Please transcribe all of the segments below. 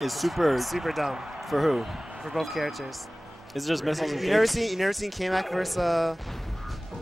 is super Super dumb for who? for both characters. Is it just missiles and You never seen you never seen K-Mac versus uh,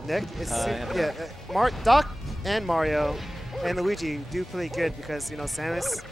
Nick? It's Uh, yeah, uh, Mar Doc and Mario and Luigi do pretty good because you know Samus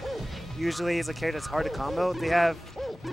usually is a character that's hard to combo. They have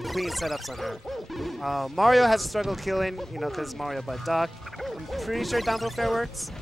clean setups on her. Uh, Mario has a struggle killing, you know, because Mario, but Doc, I'm pretty sure down throw fair works.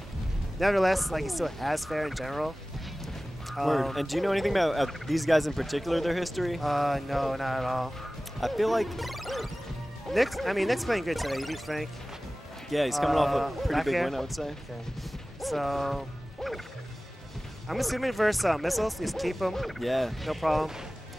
Nevertheless, like he still has fair in general. Word. Um, And do you know anything about uh, these guys in particular, their history? uh, no, not at all. I feel like, Nick's, I mean, Nick's playing good today. He beat Frank. yeah, he's coming off Uh, a pretty big air? win, I would say. Okay. So, I'm assuming versus uh, missiles, just keep them, Yeah. no problem.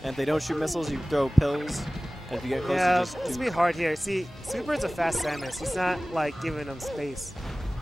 And if they don't shoot missiles, you throw pills. And if you get close, yeah, it's just gonna be hard here. See, Super is a fast Samus. He's not like giving them space.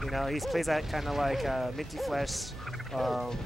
You know, he plays that kind of like uh, Minty Flesh, um,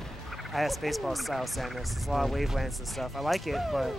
I have Spaceball style Samus. There's a lot of wavelands and stuff. I like it, but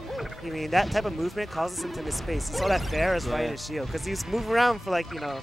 I mean that type of movement causes him to miss space. You saw that fair is right in his shield because he was moving around for like you know,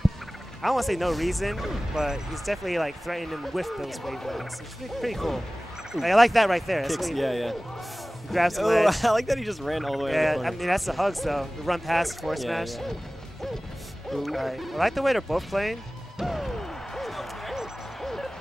I don't want to say no reason, but he's definitely like threatening him with those wavelands. It's pretty, pretty cool. Like, I like that right there. Kicks. Yeah, yeah. grabs the Oh, ledge. I like that he just ran all the way. Yeah, the I mean that's the hugs though. The run past, force Yeah, smash. yeah. Ooh, Alright, I like the way they're both playing.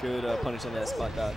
Good uh, punish on that spot dodge.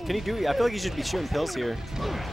Can he do? I feel like he should be shooting pills here,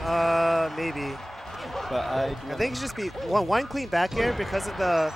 Uh, maybe. but I. I think he should just be one, one clean back air because of the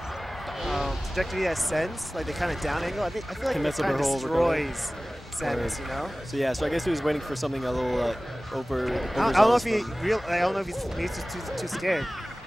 um, trajectory that sends, like the kind of down angle. I think I feel like it kind of destroys Samus. You know. So yeah, so I guess he was waiting for something a little uh, over. I don't, I don't know if he real. I don't know if he's, he's just too, too scared.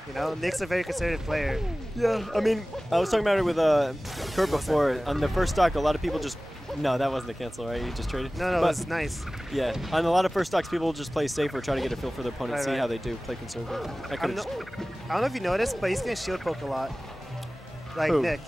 You know, Nick's a very conservative player. Yeah, I mean, I was talking about it with uh, Kurt before. On the first stock, a lot of people just. No, that wasn't a cancel, right? You just traded. No, no, But- it's nice. Yeah, on a lot of first stocks, people just play safer, try to get a feel for their opponent, Right, see right. how they do, play conservative. I no. I don't know if you noticed, but he's gonna shield poke a lot. Like Who? Nick.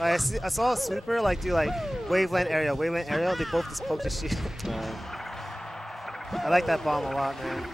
Like I, see, I saw a super like do like waveland area, waveland area. They both just poke the shield. I like that bomb a lot, man.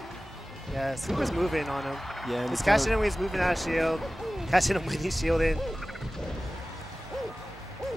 Yeah, super's moving on him. yeah, He's catching him when he's moving out of shield, catching him when he's shielding.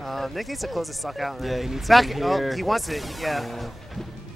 Um, Nick needs to close his suck out. Man. Yeah, he needs Back. something Oh, he wants it. Yeah. Yeah.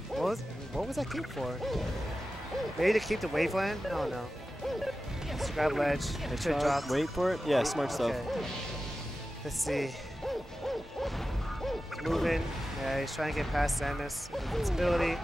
What was what was that keep for? Maybe to keep the waveland? I don't know. Grab ledge. Should drop. Wait for it. Yeah, Wait, smart stuff. Let's see. Moving. Yeah, he's trying to get past Samus. Invincibility.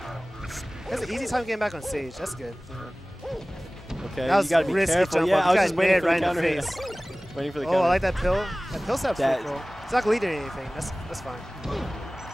Has an easy time getting back on stage. That's good. Okay, That was you gotta be risky careful. jump Yeah, up. I was just waiting for right the in the counter. face. waiting for the Oh. I like that pill. That pill setup's That- pretty cool. It's not leading anything. That's that's fine.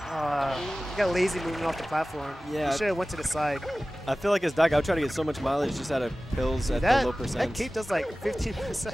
Uh, you got lazy moving off the platform. Yeah. You should have went to the side. I feel like as Doc, I would try to get so much mileage just out of pills at that the low percent. that percent. cape does like 15%.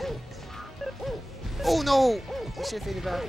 oh no! You should have faded back.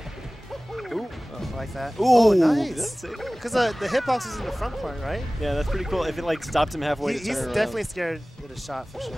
Ooh. I like that. Ooh, oh, nice. Because uh, the hitbox is in the front part, right? Yeah, that's pretty cool. If it like stopped him halfway He, he's around. definitely scared of a shot for sure.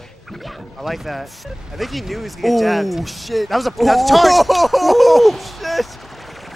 I like that. I think he knew he was gonna get jabbed. Oh shit! That was a that was a charge. Oh shit!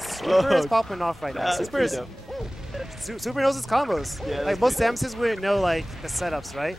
Super is Oh, popping off right now. Super, is. Su- Super knows his combos. Yeah, like most Samuses wouldn't know like the setups, right?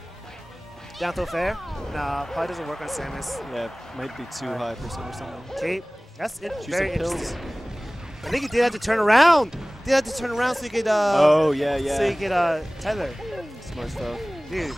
Down throw fair? Nah, probably doesn't work on Samus. Yeah, might be too Alright. high percent or something. Cape. That's it, very interesting. pills. I think he did have to turn around. Did have to turn around so he could uh oh yeah, yeah. so he could uh tether. Smart stuff. Dude,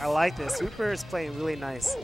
I like this. Super is playing really nice.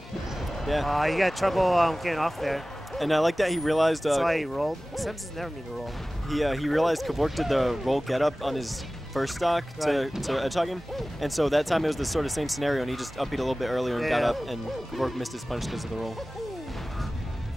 Yeah, Uh, you got trouble um, getting off there. and I like that he realized That's uh, why he rolled. Samus never mean to roll. he uh, he realized Kavork did the roll get up on his first stock to to edge hug him, and so that time it was the sort of same scenario, and he just upbeat a little bit earlier and got up, and Kavork missed his punch because of the roll.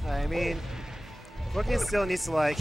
I mean, Brooklyn still needs to like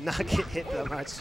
not get hit that much.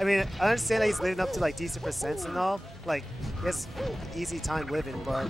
I mean, I understand that he's living up to like decent percents and all. Like, he has easy time living, but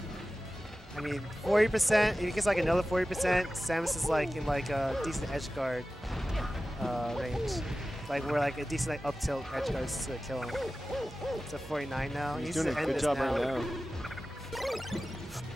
I mean, 40%. If he gets like another 40%, Samus is like in like a decent edge guard uh, range. Like we're like a decent like up tilt edge guards to kill him. It's a 49 now. He He's needs doing a good this job now. right now.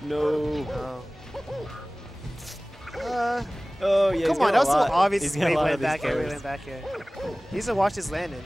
No. No. Uh, Oh yeah. Come on, that was so obvious. He's He's a lot went back here, wave players. went back here. He needs to watch his landing.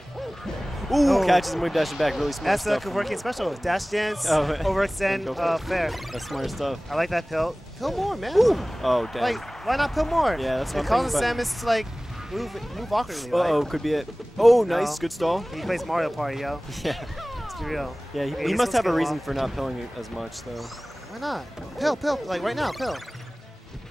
Ooh, Oh. catches him with dashing back. Really smart That's the stuff. working special. Dash dance, Oh, overextend, uh, fair. That's smart stuff. I like that pill. Pill more, man. Oh damn. Like, why not pill more? Yeah, that's what It causes Samus to like move move awkwardly. Uh oh, Like. could be it. Oh, nice, No. good stall. He plays Mario Party, yo. Yeah, Let's be real. yeah. He, he must have a reason off. for not pilling it as much, though. Why not? Pill, pill. Like right now, pill.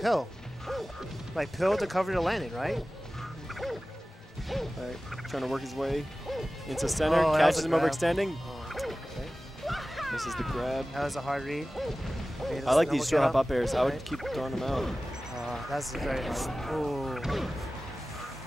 pill. Like pill to cover the landing, right? Trying to work his way into center. Oh, catches him overextending. Oh, okay. Misses the grab. That was a hard read. Made I like these short hop up airs. I would keep throwing them out. Uh, that's very nice. Ooh.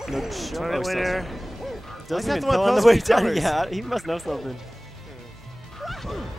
No. Oh, Tournament winner. Doesn't even the one on the way down. Yeah, he must know something.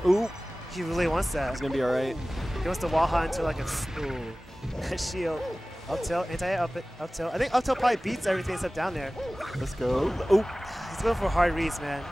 Ooh, He really wants that. he's gonna be alright. He wants to wall hunt into like a ooh. shield. Up tilt, anti up it, up tilt. I think up tilt probably beats everything except down there. Let's go. Oh, He's going for hard reads, man.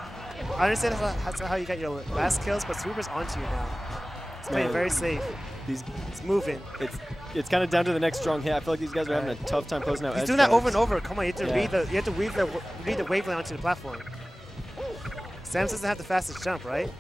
I understand that's how, that's how you got your last kills, but Swooper's onto you now. It's playing Man. very safe. these. It's moving. It's it's kind of down to the next strong hit. I feel like these guys are having a tough time closing out. He's doing that over and over. Come on, you have to Yeah. read the you have to weave the read the waveland onto the platform. Sam doesn't have the fastest jump, right?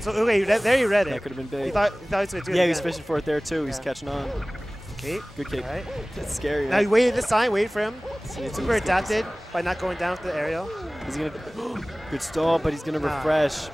So okay, you read, there you read it. That could have been He big. thought, he thought he was to do Yeah, it he was again. fishing for it there too. He's catching on. Cape. Good cape. All right. That's scary. Now he waited this time, waited for him. See Super adapted by not going down with the aerial. He's gonna. Good stall, but he's gonna Nah. refresh.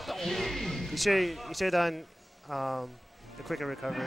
You should you should have done um, the quicker recovery.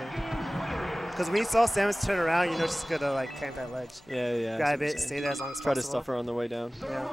Because when you saw Samus turn around, you know she's gonna like camp that ledge, Yeah, yeah. grab it, stay there as long as Try to possible. stuff her on the way down. Yeah,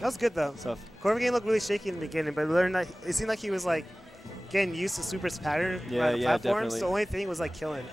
that was good though. Tough. Corvin game looked really shaky in the beginning, but learned that it seemed like he was like getting used to Super's pattern Yeah, yeah, platform. definitely. So the only thing was like killing.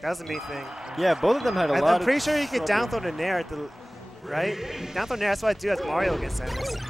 That was the main thing. Yeah, both of them had a I, lot I'm pretty sure you could down throw the nair at the right. Down throw nair. That's what I do as Mario against Samus.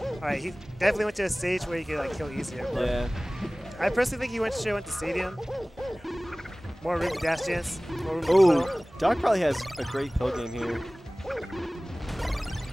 All right, he definitely went to a stage where he could like kill easier. but- Yeah. I personally think he went should went to stadium. More room to dash dance. More room to Oh. Doc probably has a great pill game here.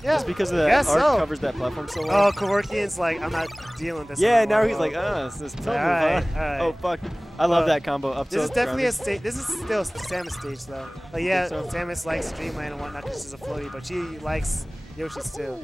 Yeah. Just because of the art so. covers that platform so well. Oh, Kevorkian's like, I'm not dealing with this. yeah, anymore. now he's like, ah, it's this pill move, Alright, huh? alright. Oh, fuck. I love Well, that combo. Up to This is definitely a stage. This is still Samus stage though. Like yeah, so? Samus likes Dreamland and whatnot because she's a floaty, but she likes Yoshi's too.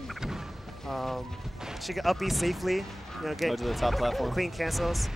Um, she can up safely. You know, Go get to the top platform. clean cancels.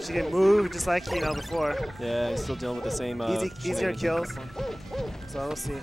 She can move just like you know before. Yeah, he's still dealing with the same. Uh, Easy- easier kills. So we'll see.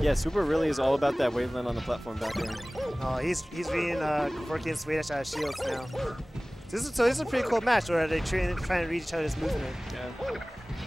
Yeah, Super really is all about that waveland on the platform back there. Oh, he's he's reading uh, Swedish out of shields now. This is, so this is a pretty cool match where they're trying, trying to read each other's movement. Yeah.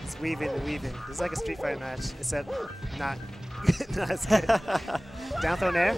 It's weaving and weaving. This is like a Street Fighter match, except not, not as good. Down throw air.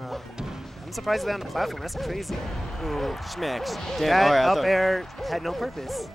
Uh, I'm surprised they're on the platform. That's crazy. Ooh. Smacks. Damn, that right. Up air had no purpose.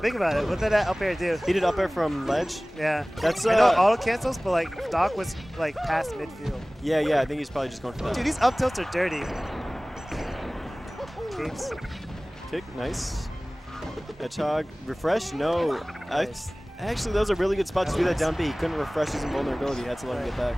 Think about it. What did that up air do? He did up air from ledge. Yeah. That's, I know uh, auto cancels, but like Doc was like past midfield. Yeah, yeah, I think he's probably just going for that. Dude, these up tilts are dirty. Capes. Kick, nice. Hedgehog, refresh, no. I, Nice. actually, those are really good spots to do that down B. He couldn't refresh his invulnerability. Had to let him get back.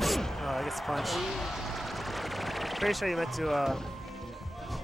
Oh, I guess punch. Pretty sure you meant to. Uh,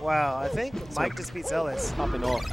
wow, I think Mike just beat Zealous. Hopping off.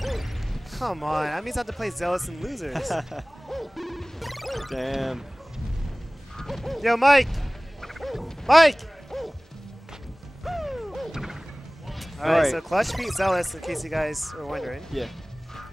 Come on, that means I have to play Zealous and losers. Damn. Yo, Mike! Mike! Alright, Alright. so Clutch beat Zealous, in case you guys were wondering. Yeah.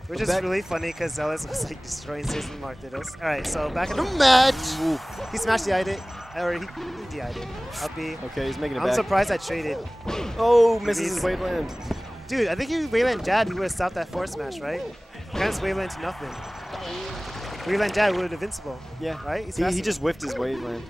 Which is really funny because Zealous was like destroying Citizen Martyrs. Alright, so back in the match! Oof. He smashed the it, or he, he DI'd it. Up B. Okay, he's making it I'm back. surprised I traded. Oh, misses his waveland. Dude, I think if Wayland Jad, he would have stopped that force smash, right? Against Wayland to nothing. Wayland Jad would have invincible. Yeah. Right? He's He, he just whiffed his waveland.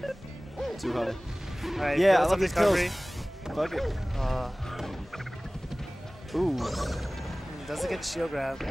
Too high. Alright, Yeah, I love these recovery. Fuck it. Uh, Ooh. mm, doesn't get shield grab.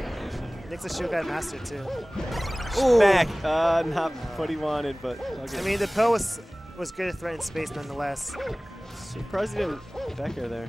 Nick's a shield grab master too. Back. Uh, not what he wanted, but okay. I mean, the pill was was good at threatening space nonetheless. surprised he didn't back air there.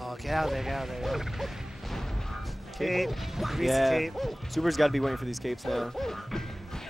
Oh, get out of there, get out of there. Cape, greasy Yeah. cape. Super's got to be waiting for these capes now.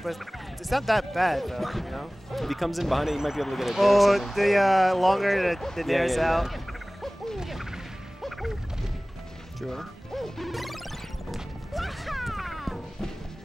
But it's not that bad though, you know? If he comes in behind it, he might be able to get it. Oh, the uh, longer the, the Yeah, nair's yeah, out. True.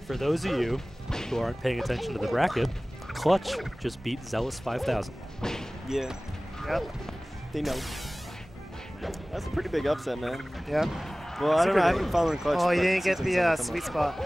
For those of you who aren't paying attention to the bracket, Clutch just beat Zealous 5000. Yeah, Yep, they know. That's a pretty big upset, man. Yeah. Well, I don't know. I big. haven't followed Clutch. Oh, you didn't get since the it's uh, come sweet up. spot.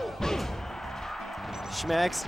Schmacks.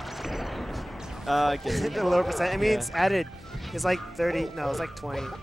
Uh, gets the lower percent. I mean, Yeah. it's added. It's like 30. No, it's like 20. I like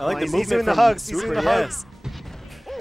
Oh, the he's, movement he's doing the from hugs. He's Super, doing the yeah. hugs.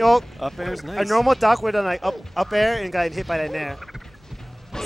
Yo, Up air's a nice. normal Doc would have like up up air and got hit by that nair.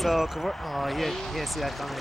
So Kavor oh he didn't, he didn't see that coming.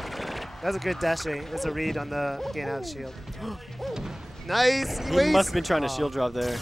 That was a good dashing. There's a read on the gain out shield. nice. He, He must have been trying to Oh. shield drop there.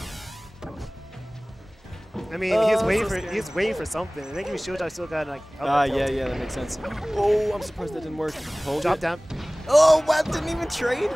I mean, he was Oh, waiting so for scary. he waiting for something. I think if he shield drop, still got like. up Ah, tilt. yeah, yeah, that makes sense. Oh, I'm surprised that didn't work. Hold Drop it. down. Oh, wow, didn't even trade.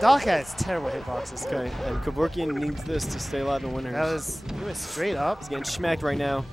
Doc has terrible hitboxes. Okay, and Kevorkian needs this to stay alive and win her. That was he went straight up. He's getting smacked right now.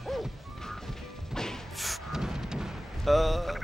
Uh,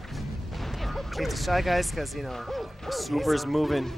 Keep the shy guys because you know Super's moving.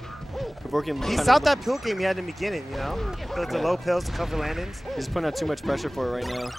Kevorkian he kinda stopped that pill game he had in the beginning. You know, built the Yeah. low pills to cover landings. He's putting out too much pressure for it right now.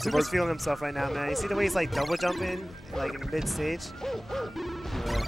Super's feeling himself right now, man. You see the way he's like double jumping, like in mid stage. Yeah.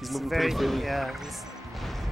He's moving very, pretty freely. yeah. He's,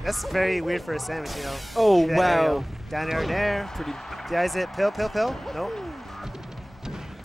that's very weird for a sandwich, you know. Oh, wow. Down air, there. Pretty. Yeah, is it pill, pill, pill? Nope.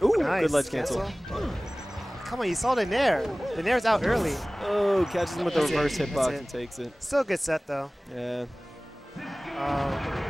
Ooh, Nice. good ledge cancel. Come on, you saw the nair. The nair's out early. Oh, catches him with the That's reverse hitbox and takes it. Still a good set though. Yeah. Um,